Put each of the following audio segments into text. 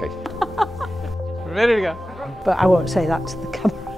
Okay. Ready to go. But I won't say that to the camera.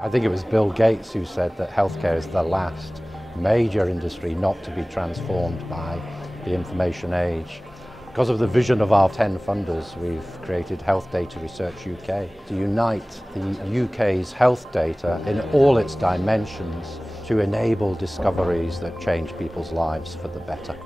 I think it was Bill Gates who said that healthcare is the last major industry not to be transformed by the information age. Because of the vision of our 10 funders, we've created Health Data Research UK to unite the UK's health data in all its dimensions to enable discoveries that change people's lives for the better.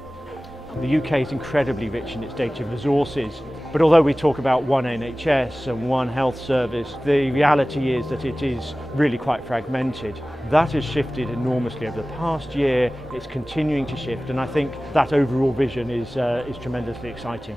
The UK is incredibly rich in its data resources, but although we talk about one NHS and one health service, the reality is that it is really quite fragmented. That has shifted enormously over the past year, it's continuing to shift, and I think that overall vision is, uh, is tremendously exciting.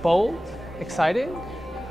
Bold, exciting,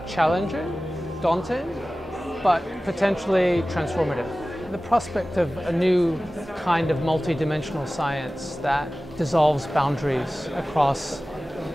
challenging, daunting, but potentially transformative. The prospect of a new kind of multidimensional science that dissolves boundaries across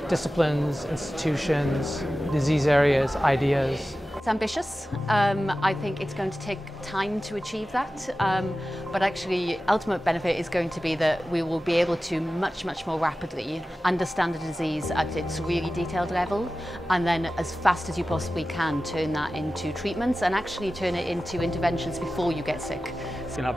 disciplines, institutions, disease areas, ideas, it's ambitious. Um, I think it's going to take time to achieve that, um, but actually ultimate benefit is going to be that we will be able to much, much more rapidly understand the disease at its really detailed level and then as fast as you possibly can turn that into treatments and actually turn it into interventions before you get sick. You have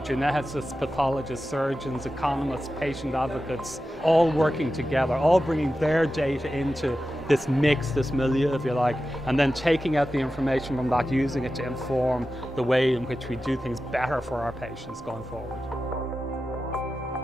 geneticists, pathologists, surgeons, economists, patient advocates, all working together, all bringing their data into this mix, this milieu, if you like, and then taking out the information from that, using it to inform the way in which we do things better for our patients going forward.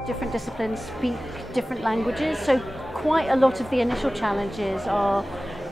Different disciplines speak different languages, so quite a lot of the initial challenges are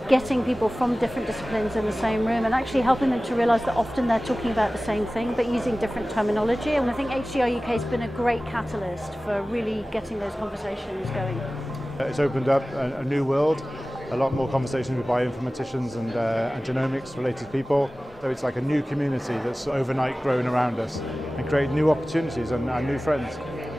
getting people from different disciplines in the same room and actually helping them to realise that often they're talking about the same thing but using different terminology and I think HDR UK has been a great catalyst for really getting those conversations going. Uh, it's opened up a, a new world a lot more conversations with bioinformaticians and, uh, and genomics related people. So it's like a new community that's overnight grown around us and create new opportunities and, and new friends.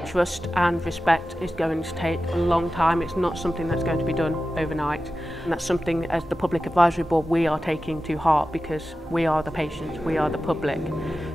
Trust and respect is going to take a long time. It's not something that's going to be done overnight. And that's something as the Public Advisory Board we are taking to heart because we are the patients, we are the public.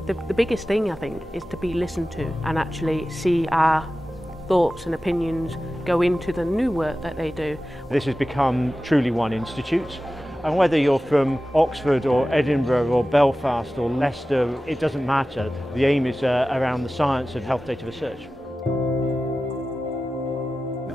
The, the biggest thing I think is to be listened to and actually see our thoughts and opinions go into the new work that they do. This has become truly one institute. And whether you're from Oxford or Edinburgh or Belfast or Leicester, it doesn't matter. The aim is uh, around the science of health data research.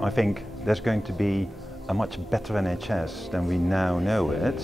I think there's going to be a much better NHS than we now know it,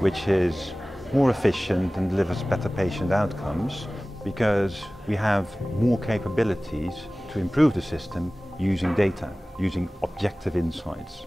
which is more efficient and delivers better patient outcomes because we have more capabilities to improve the system using data, using objective insights.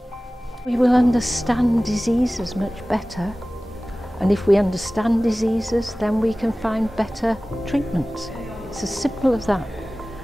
We will understand diseases much better and if we understand diseases then we can find better treatments. It's as simple as that.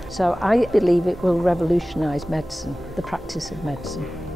So I believe it will revolutionise medicine, the practice of medicine.